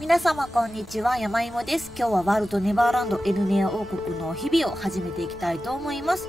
皆様こんにちは。山芋です。今日はワールドネバーランドエルネア王国の日々を始めていきたいと思います。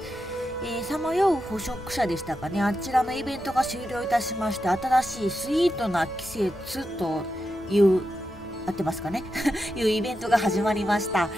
えさまよう捕食者でしたかね。あちらのイベントが終了いたしまして新しいスイートな季節という合ってますかね？いうイベントが始まりました。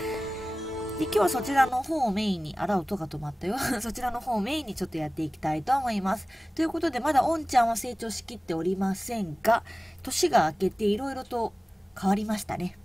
で今日はそちらの方をメインに、あら、音が止まったよ。そちらの方をメインにちょっとやっていきたいと思います。ということで、まだおんちゃんは成長しきっておりませんが、年が明けていろいろと変わりましたね。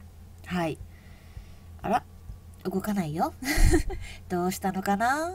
はい。あら、動かないよ。どうしたのかな？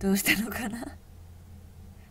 どうしたのかな？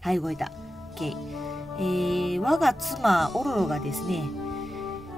はい、動いた。OK。えー、我が妻、オロロがですね、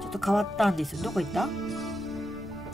ちょっと変わったんですよ。どこ行った？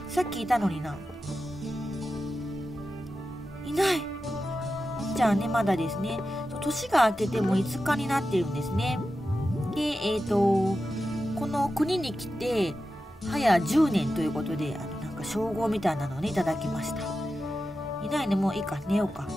さっきいたのにな。いない。じゃあね、まだですね。年が明けても5日になってるんですね。で、えっ、ー、と、この国に来て、早10年ということであのなんか称号みたいなのをねいただきました。いないねもういいか。寝ようか。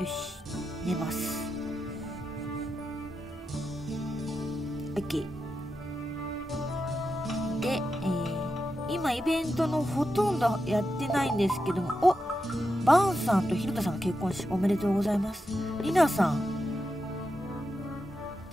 よし。寝ます。OK で、えー、今イベントのほとんどやってないんですけどもおバンさんとひろたさんが結婚しおめでとうございます。りなさん。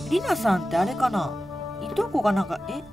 りなさんってあれかな？いとこがなんかえ？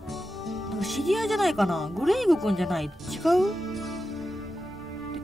知り合いじゃないかな？グレイグくんじゃない？違う？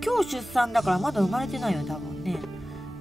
今日出産だからまだ生まれてないよね多分ね。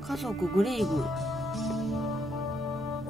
家族グレイグ。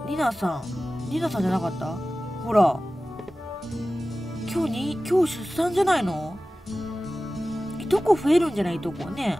リナさん。リナさんじゃなかった？ほら。今日に今日出産じゃないの？いとこ増えるんじゃない？いとこね。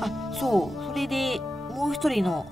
あそう。それでもう一人の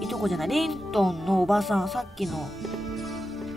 いとこじゃない？レントンのおばさんさっきの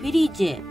フェリーチェ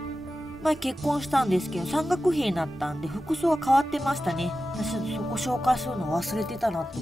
前結婚したんですけど山岳兵になったんで服装が変わってましたね。私そこ紹介するの忘れてたなって。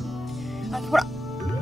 あほら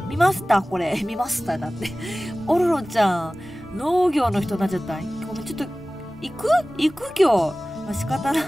見ました？これ。見ましただって。オロロちゃん農業の人になっちゃったごめんちょっと行く？行く今日、まあ、仕方ない。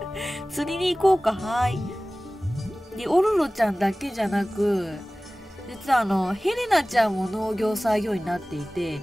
釣りに行こうか。はい。でオロロちゃんだけじゃなく実はあのヘレナちゃんも農業作業になっていて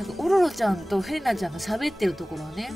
なんかオロロちゃんとフェレナちゃんが喋ってるところをね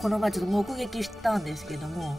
この前ちょっと目撃したんですけども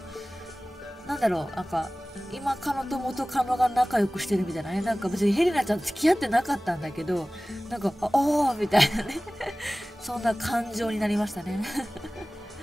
なんだろうなんか今カノと元カノが仲良くしてるみたいなねなんか別にヘレナちゃん付き合ってなかったんだけどなんかああみたいなね そんな感情になりましたね。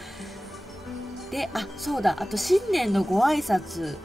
であそうだあと新年のご挨拶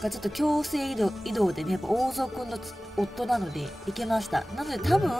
がちょっと強制移動移動でねやっぱ王族の夫なので行けました。なので多分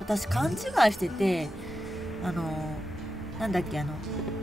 私勘違いしててあのなんだっけあの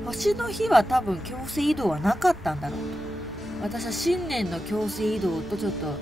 星の日は多分強制移動はなかったんだろうと。私は新年の強制移動とちょっと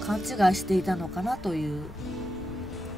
勘違いしていたのかなという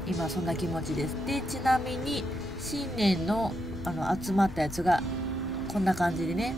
今そんな気持ちです。でちなみに新年のあの集まったやつがこんな感じでね。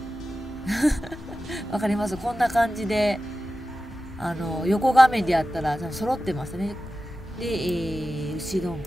わかります？こんな感じであの横画面でやったら揃ってましたね。で、えー、後ろ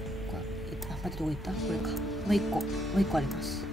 あとどこ行った？これか。もう一個。もう一個あります。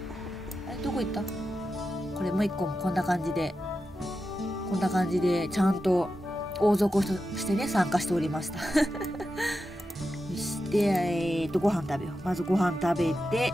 あれどこ行った？これもう一個もこんな感じで。こんな感じでちゃんと王族としてね参加しておりました。そ してえー、っとご飯食べよう。まずご飯食べて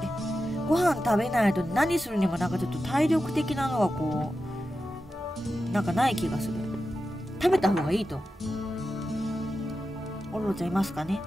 ご飯食べないと何するにもなんかちょっと体力的なのがこうなんかない気がする。食べた方がいいと。おろろちゃんいますかね？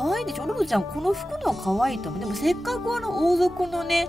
可愛いでしょ？ロロちゃんこの服のは可愛いと思う。でもせっかくあの王族のね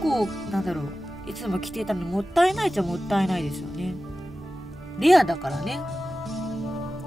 服をなんだろういつも着ていたのにもったいないじゃもったいないですよね。レアだからね。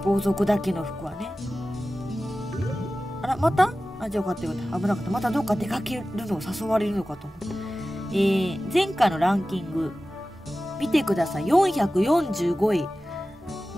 王族だけの服はね。あらまた？あじゃあよかったよかった。危なかった。またどっか出かけるのを誘われるのかと思ってえー、前回のランキング見てください。445位。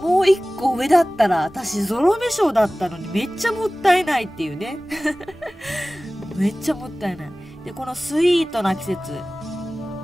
もう一個上だったら私ゾロ目賞だったのにめっちゃもったいないっていうね。めっちゃもったいない。でこのスイートな季節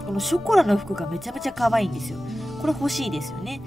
このショコラの服がめちゃめちゃ可愛いんですよ。これ欲しいですよね。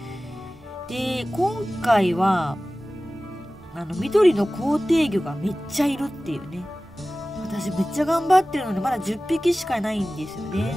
で今回はあの緑の皇帝魚がめっちゃいるっていうね。私めっちゃ頑張ってるのにまだ10匹しかないんですよね。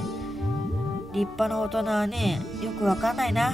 立派な大人はねよくわかんないな。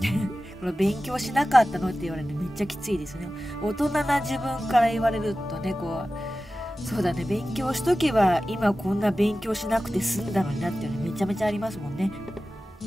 これ勉強しなかったのって言われるのめっちゃきついですね。大人な自分から言われるとねこうそうだね勉強しとけば今こんな勉強しなくて済んだのになっていうのめちゃめちゃありますもんね。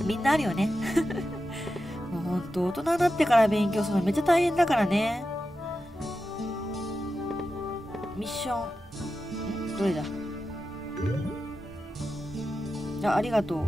みんなあるよね。もうほんと大人になってから勉強するのめっちゃ大変だからね。ミッション。ん？どれだ？あありがとう。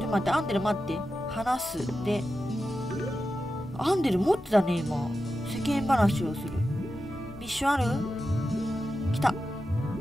で待ってアンデル待って。話すでアンデル持ってたね今。世間話をする。ミッションある？来た。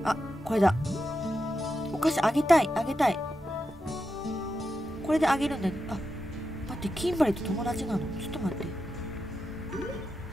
あこれだ。お菓子あげたいあげたい。これであげるんだよ。あ待ってキンバリと友達なの？ちょっと待って。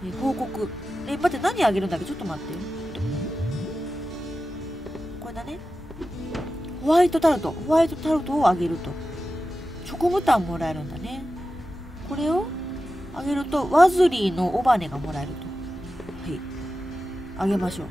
え報告。え待って何あげるんだっけ？ちょっと待って。これだね。ホワイトタルト。ホワイトタルトをあげると。チョコボタンもらえるんだね。これをあげるとワズリーの尾羽がもらえると。はい。あげましょう。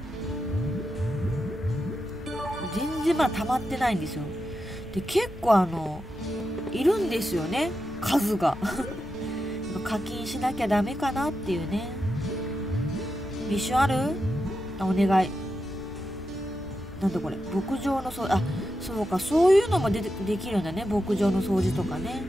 全然まだ溜まってないんですよ。で結構あのいるんですよね。数が。課金しなきゃダメかなっていうね。ミッションある？お願い。なんだこれ牧場の掃除あそうかそういうのもでできるんだね牧場の掃除とかね。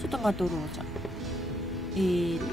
ちょっと待っておろろちゃん。えー、っと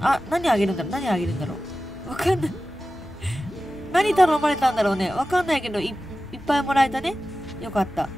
あ何あげるんだろう何あげるんだろう。わかんない。何頼まれたんだろうね。わかんないけどいいっぱいもらえたね。よかった。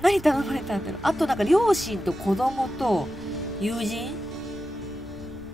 何頼まれたんだろう。あとなんか両親と子供と友人？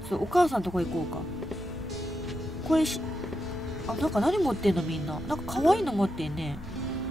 そうお母さんとこ行こうか。これしあなんか何持ってんのみんな。なんか可愛いの持ってんね。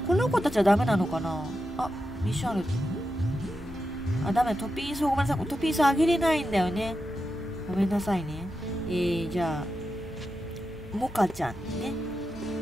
この子たちはダメなのかな。あミッションあるあダメ。トピースごめんなさい。トピースあげれないんだよね。ごめんなさいね。えー、じゃあモカちゃんね。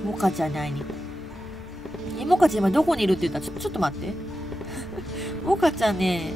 モカちゃんに会いに。行こうえモカちゃん今どこにいるって言った？らちょちょっと待って。モカちゃんね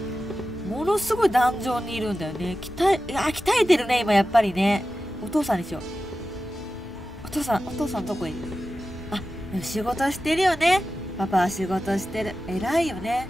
ものすごい壇上にいるんだよね。鍛えあ鍛えてるね今やっぱりね。お父さんにしよう。お父さんお父さんどこいるあ仕事してるよね。パパは仕事してる。偉いよね。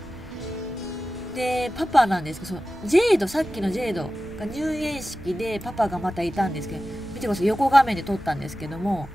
でパパなんですけどそのジェイドさっきのジェイドが入園式でパパがまたいたんですけど見てください。横画面で撮ったんですけども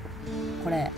これ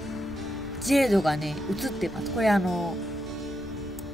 ジェイドがね映ってます。これあの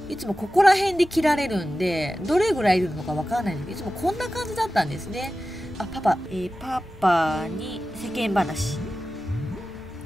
いつもここら辺で切られるんでどれぐらいいるのかわかんないんですけどいつもこんな感じだったんですね。あパパ、えー、パパに世間話。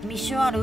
ミッションある？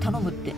頼むって。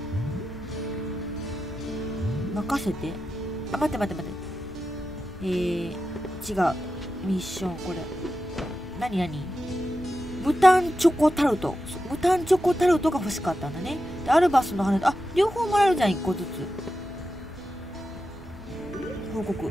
任せて。あ待って待って待って。えー、違う。ミッションこれ。何何？無炭チョコタルト。無炭チョコタルトが欲しかったんだね。でアルバスの羽あ両方もらえるじゃん1個ずつ。報告。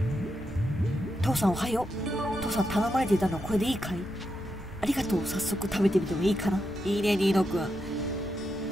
父さんおはよう。父さん頼まれていたのはこれでいいかい？ありがとう。早速食べてみてもいいかな？いいねニーノくん。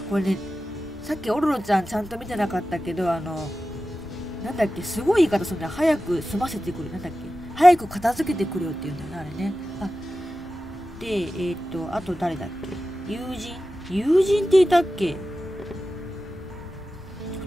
これねさっきオロロちゃんちゃんと見てなかったけどあのなんだっけ？すごい言い方するんだよ。早く済ませてくれ。なんだっけ？早く片付けてくれよって言うんだよねあれね。あでえー、っとあと誰だっけ？友人？友人っていたっけ？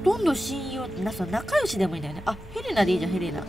ほとんど親友なそ仲良しでもいいんだよね。あヘレナでいいじゃんヘレナ。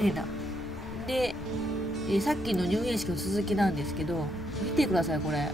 ヘレナ。で、えー、さっきの入園式の続きなんですけど見てくださいこれ。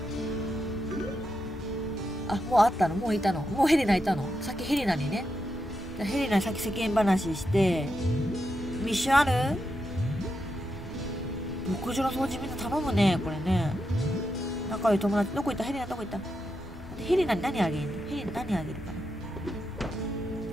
あもうあったの？もういたの？もうヘレナいたの？さっきヘレナにね。ヘレナにさっき世間話してミッションある？牧場の掃除みんな頼むねこれね。仲良い友達。どこ行った？ヘレナどこ行った？ヘレナに何あげんの？ヘレナ何あげるか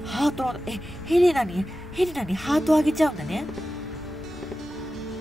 な？ハートのえヘレナにヘレナにハートあげちゃうんだね。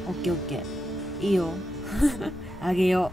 オッケーオッケー。いいよ。あげよ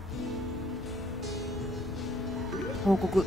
う。報告。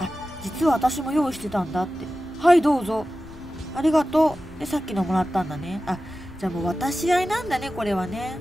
あ実は私も用意してたんだって。はいどうぞ。ありがとう。でさっきのもらったんだね。あじゃあもう渡し合いなんだねこれはね。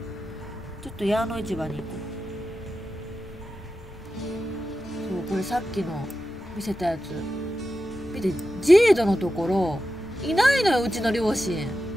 ちょっと矢の市場に行こう。そうこれさっきの見せたやつ。見てジェイドのところいないのようちの両親。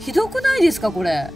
ひどくないですかこれ？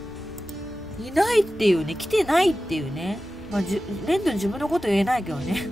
いないっていうね来てないっていうね。まあじレンドン自分のこと言えないけどね。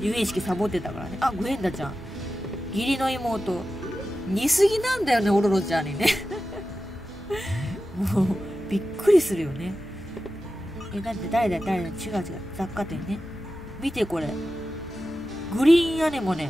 入園式サボってたからね。あグエンダちゃん。義理の妹。似すぎなんだよねオロロちゃんにね。もうびっくりするよね。えだって誰だ誰だ？違う違う。雑貨店ね。見てこれ。グリーンアネモネ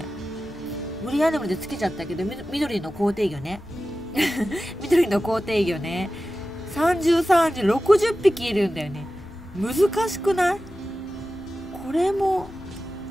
グリーンアネモネでつけちゃったけど緑の皇帝魚ね。緑の皇帝魚ね。303060匹いるんだよね。難しくない？これも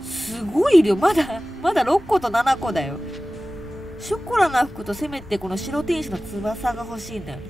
すごい量。まだまだ6個と7個だよ。ショコラな服とせめてこの白天使の翼が欲しいんだよね。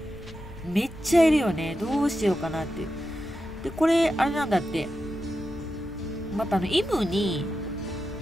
めっちゃいるよね。どうしようかなってでこれあれなんだって。またあのイムに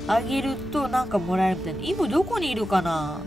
あげるとなんかもらえるみたいな。イムどこにいるかな？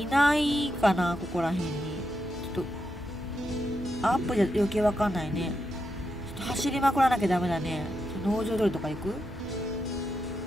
いないかなここら辺に。ちょっとアップじゃ余計わかんないね。ちょっと走りまくらなきゃダメだね。農場通りとか行く？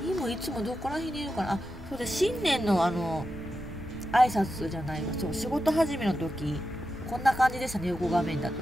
今いつもどこら辺にいるかな？あそうで新年のあの挨拶じゃないわ。そう仕事始めの時こんな感じでしたね横画面だと。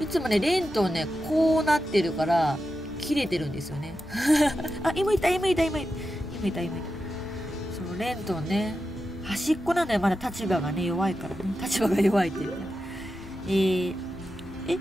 いつもねレントねこうなってるから切れてるんですよね。あ今いた今いた今いた今いた今いた。そのレントね端っこなんだよまだ立場がね弱いからね。立場が弱いっていうかえー、え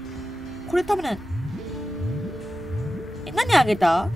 これ多分ねえ何あげた？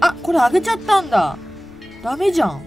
あこれあげちゃったんだ。ダメじゃん。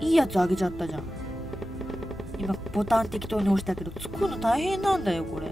いいやつあげちゃったじゃん。今ボタン適当に押したけど作るの大変なんだよこれ。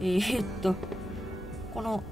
えー、っとこの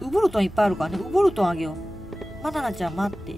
ウボルトンいっぱいあるからね。ウボルトンあげよう。マナナちゃん待って。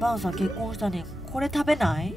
バンさん結婚したね。これ食べない？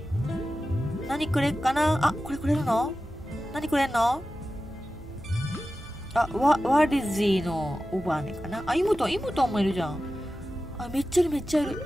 何くれっかな？あこれくれるの？何くれんの？あワワリズィのオバーネかな？あイムトンイムトンもいるじゃん。あめっちゃいるめっちゃいる。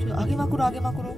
ちょっとあげまくろあげまくろ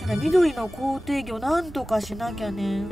ただ緑の皇帝魚なんとかしなきゃね。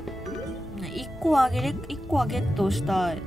1個あげれ1個はゲットしたい。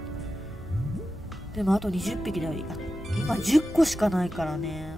でもあと20匹だよ。今10個しかないからね。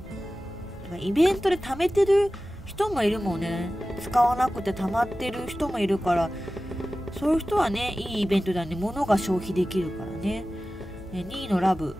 イベントで貯めてる人もいるもんね。使わなくて溜まってる人もいるからそういう人はねいいイベントだね。物が消費できるからね。ね2位のラブ。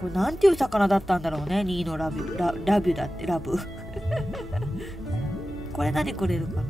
これなんていう魚だったんだろうね。2位のラブ。ララビュだってラブ。これ何くれるかな？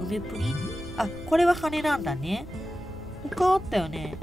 梅プリン？あこれは羽なんだね。他あったよね。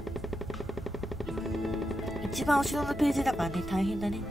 一番後ろのページだからね。大変だね。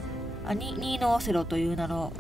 あニニーノオセロという名の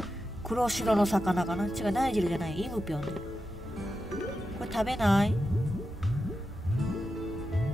黒白の魚かな？違うナイジルじゃない。イムピョンこれ食べない？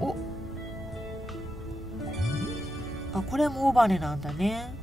お。あこれもオバネなんだね。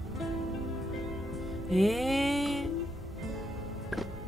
えー、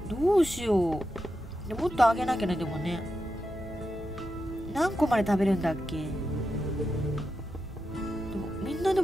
どうしよう。でもっとあげなきゃねでもね。何個まで食べるんだっけ？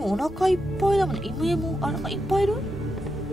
もお腹いっぱいだもんね。イムエモあなんかいっぱいいる？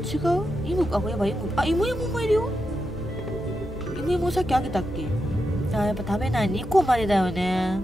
違う？イムあやばいイム。あイムエモもいるよ。イムエモさっきあげたっけ？あやっぱ食べない。2個までだよね。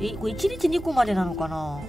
えこれ1日2個までなのかな？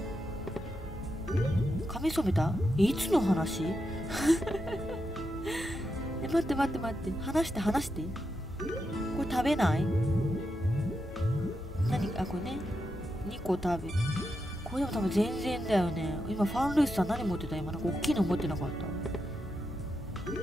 髪染めた？いつの話？え待って待って待って。話して話して。これ食べない？何？あこれね。2個食べ。てこれでも多分全然だよね。今ファンルースさん何持ってた？今なんか大きいの持ってなかった。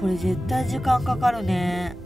これ絶対時間かかるね。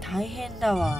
大変だわ。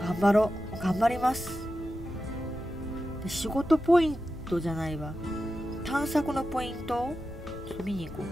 頑張ろう。頑張ります。仕事ポイントじゃないわ。探索のポイント？ちょっと見に行こ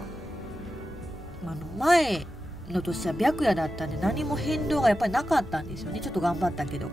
うか。あの前の年は白夜だったんで何も変動がやっぱりなかったんですよね。ちょっと頑張ったけど。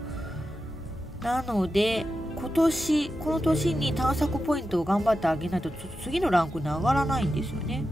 なので今年この年に探索ポイントを頑張ってあげないと次のランクに上がらないんですよね。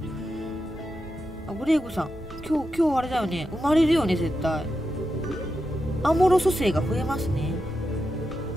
あグレーゴさん今日今日あれだよね。生まれるよね絶対。アモロ蘇生が増えますね。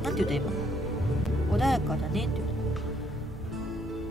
なんて言った今？穏やかだねって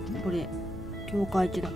言ったこれ境界地だ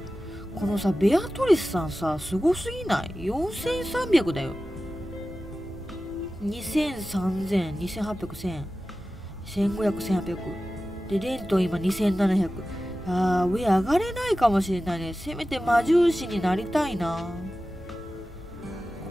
このさベアトリスさんさすごすぎない？4300だよ。2,300、2,800、1,000、1,500、1,800でレントン今2700あー上上がれないかもしれないね。せめて魔獣士になりたいな。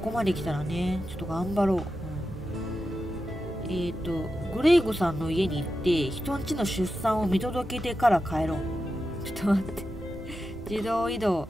ここまで来たらねちょっと頑張ろう、うん、えっ、ー、とグレイグさんの家に行って人んちの出産を見届けてから帰ろう。ちょっと待って。自動移動。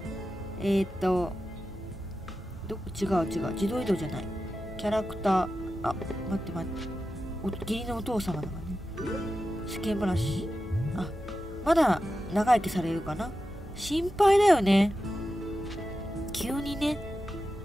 えっ、ー、とど違う違う。自動移動じゃない。キャラクター。あ待って待って。お義理のお父様だからね。試験話あまだ長生きされるかな？心配だよね。急にね。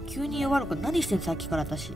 急に弱るから何してんの？さっきから私。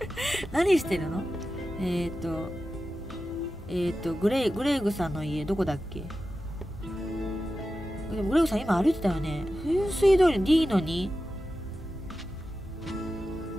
何してるの？えっ、ー、とえっ、ー、とグレイグレイグさんの家どこだっけ？でもグレイグさん今歩いてたよね。噴水通り D の 2?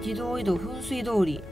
自動移動噴水通り。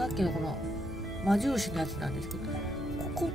さっきのこの魔印のやつなんですけどここ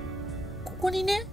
ここにね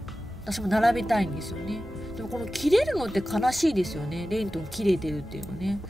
私も並べたいんですよね。でもこの切れるのって悲しいですよね。レントン切れてるっていうのね。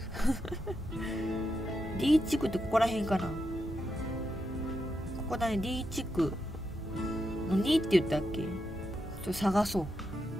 D 地区ってここら辺かな。ここだね。D 地区の2って言ったっけ？ちょっと探そ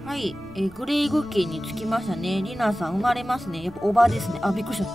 う。はい、えー、グレイグ家に着きましたね。リナさん生まれますね。やっぱおばですね。あびっくりした。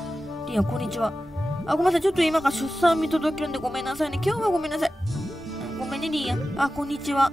リナこんにちは。あごめんなさい。ちょっと今から出産見届けるんでごめんなさいね。今日はごめんなさい。ごめんねリーヤ。あこんにちは。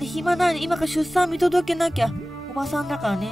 暇ないね。今から出産見届けなきゃおばさんだからね。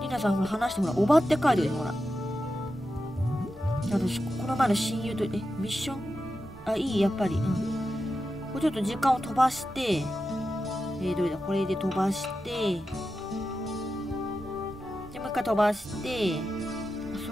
リナさんほら話してほらおばって書いてるよほら。私この前の親友とえミッション？あいいやっぱり。うん。これちょっと時間を飛ばしてえー、どれだ？これで飛ばしてでもう一回飛ばして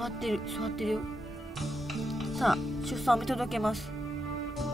座ってる座ってるよ。さあ出産を見届けます。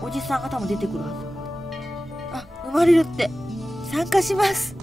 おじさんが多分出てくるはず。あ生まれるって。参加します。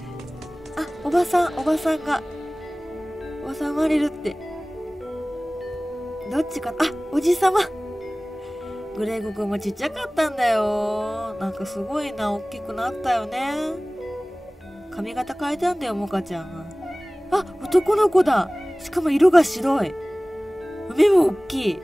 あおばさんおばさんが。おばさん生まれるって。どっちか。あおじさま。グレーゴくんもちっちゃかったんだよ。なんかすごいな。大きくなったよね。髪型変えたんだよモカちゃん。あ男の子だ。しかも色が白い。目も大きい。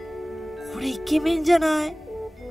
これイケメンじゃない？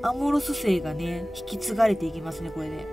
アモロス星がね引き継がれていきますねこれで。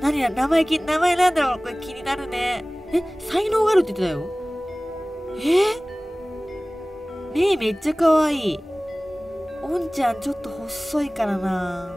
何や名前名前なんだろう？これ気になるね。え才能があるって言ってたよ。え？目めっちゃ可愛い。おんちゃんちょっと細いからな。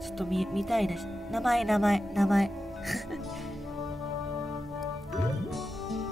ちょっと見見たいな。名前名前名前。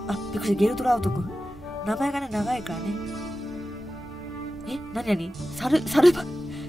あびっくりした。ゲルトラウト君。名前がね長いからね。え何何？サルサルバ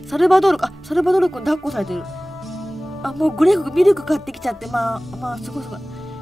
サルバドルあサルバドール君抱っこされてる。あもうグレーグミルク買ってきちゃってまあまあすごいすごい。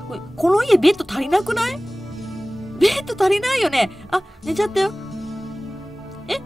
これこの家ベッド足りなくない？ベッド足りないよね。あ寝ちゃったよ。え？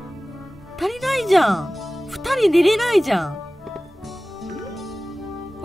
足りないじゃん。2人寝れないじゃん。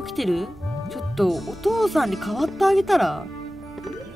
起きてる？ちょっとお父さんに代わってあげたら？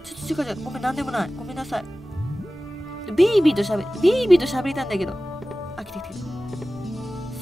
ちょっと違う違う。ごめんなんでもない。ごめんなさい。ベイビーと喋ベイビーと喋りたいんだけど。あ来て来て。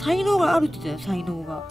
才能があるって言ってたよ才能が。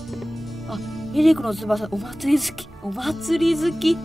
あエレクの翼お祭り好き。お祭り好き。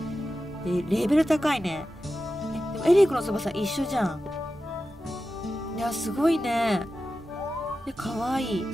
えレベル高いね。えでもエレクの翼一緒じゃん。いやすごいね。でかわい。い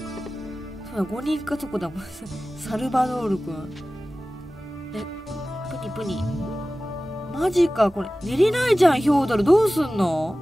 そうだ5人家族だもん。サルバドールくん。えプニプニ。マジかこれ。寝れないじゃんヒョードル。どうすんの？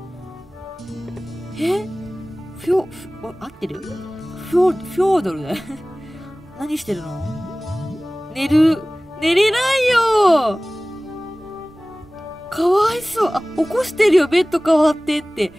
え？フョフ合ってる？フョフョードル？だ よ何してるの？寝る寝れないよ！かわいそう。あ起こしてるよ。ベッド変わってって。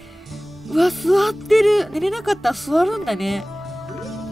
うわ座ってる。寝れなかった。ら座るんだね。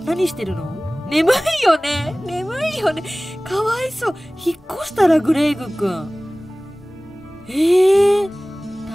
何してるの？眠いよね。眠いよね。かわいそう。引っ越したらグレイグくんえー、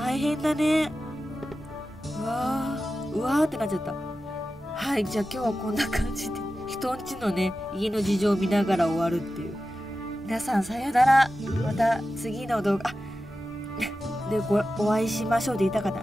大変だね。わーうわーってなっちゃった。はいじゃあ今日はこんな感じで人んちのね家の事情を見ながら終わるっていう。皆さんさよなら。また次の動画 でごお会いしましょうって言いたかった。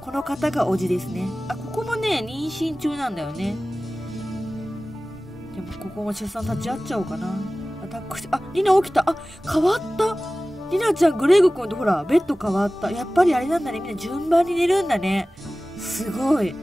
この方がおじですね。あここもね妊娠中なんだよね。でもここも出産立ち会っちゃおうかな。アタックしてあリナ起きた。あ変わった。リナちゃんグレーグ君とほらベッド変わった。やっぱりあれなんだね。みんな順番に寝るんだね。すごい。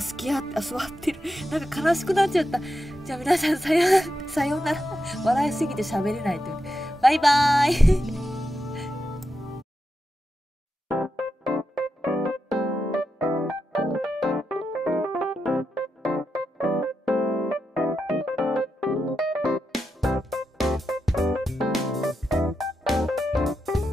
助け合ってあ座ってる。なんか悲しくなっちゃった。じゃあ皆さんさよさようなら。笑いすぎて喋れないとバイバーイ。